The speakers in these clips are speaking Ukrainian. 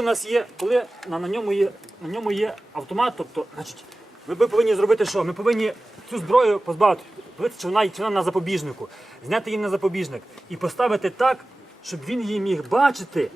У нас є, коли на, на, ньому є, на ньому є автомат, тобто, значить, ми повинні зробити що? Ми повинні цю зброю позбавити, подивитися, чи вона, чи вона на запобіжнику, зняти її на запобіжник і поставити так, щоб він її міг бачити,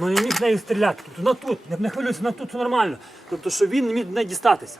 але не міг нею стріляти. Тобто на тут, не, хвилюйся, на тут все нормально. Тобто, щоб він не міг до неї дістатися.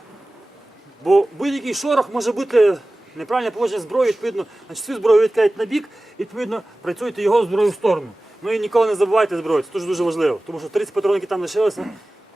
Бо будь-який шорох може бути неправильне положення зброї, відповідно, значить цю зброю відкидають на бік, відповідно, працюєте його зброю в сторону. Ну і ніколи не забувайте зброю, це теж дуже важливо. Тому що 30 патронів, там лишилися,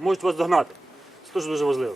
можуть вас догнати. Це теж дуже важливо.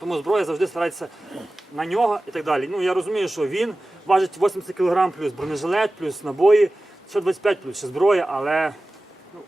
Тому зброя завжди старається на нього і так далі. Ну я розумію, що він важить 80 кг плюс бронежилет, плюс набої, ще 25 плюс ще зброя, але ну,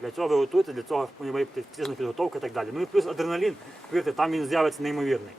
для цього ви готуєте, для цього має бути фізична підготовка і так далі. Ну і плюс адреналін, повірте, там він з'явиться неймовірний.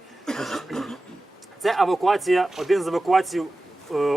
Це евакуація, один з евакуацій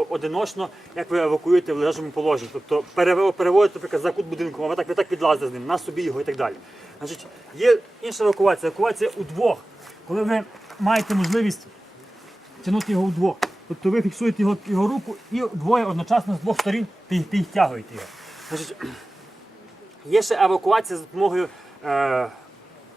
одиночно, як ви евакуюєте в лежачому положенні. Тобто переводите, наприклад, за кут будинку, а ви так, ви так підлазите з ним, на собі його і так далі. Значить, є інша евакуація, евакуація удвох, коли ви маєте можливість тягнути його вдвох. Тобто ви фіксуєте його, його руку і двоє одночасно з двох сторін пі- підтягуєте його. Значить, Є ще евакуація за допомогою е,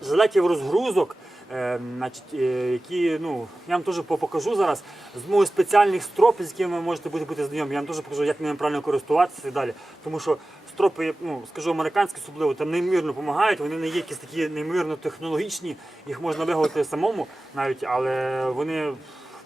жилетів розгрузок, е, значить, е, які ну, я вам теж покажу зараз, з допомогою спеціальних стропів, з якими ви можете бути, бути знайомі. Я вам теж покажу, як ними правильно користуватися і далі. Тому що стропи, ну, скажу, американські особливо, там неймовірно допомагають, вони не є якісь такі неймовірно технологічні, їх можна виготовити самому навіть, але вони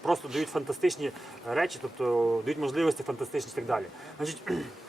просто дають фантастичні речі, тобто дають можливості фантастичні і так далі. Значить,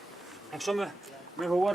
якщо ми, ми говоримо.